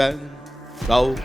Ben Rauf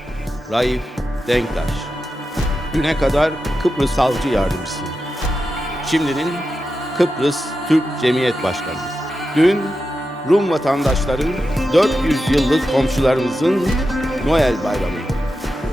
Raif Denktaş. Düne kadar Kıbrıs Savcı Yardımcısıyım. Şimdinin Kıbrıs Türk Cemiyet Başkanı. Dün Rum vatandaşların 400 yıllık komşularımızın Noel Bayramı.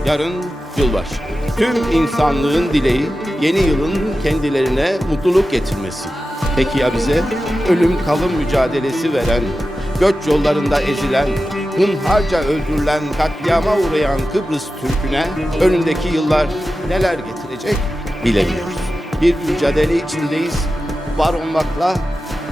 Yarın yılbaşı. Tüm insanlığın dileği yeni yılın kendilerine mutluluk getirmesi. Peki ya bize? Ölüm kalım mücadelesi veren, göç yollarında ezilen, hunharca öldürülen, katliama uğrayan Kıbrıs Türk'üne önündeki yıllar neler getirecek bilemiyoruz. Bir mücadele içindeyiz. Var olmakla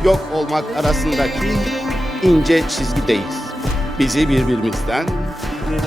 yok olmak arasındaki ince çizgideyiz. Bizi birbirimizden,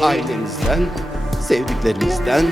ailemizden, sevdiklerimizden,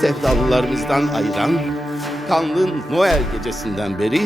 sevdalılarımızdan ayıran kanlı Noel gecesinden beri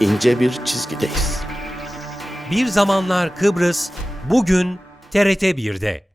ince bir çizgideyiz. Bir zamanlar Kıbrıs, bugün TRT 1'de.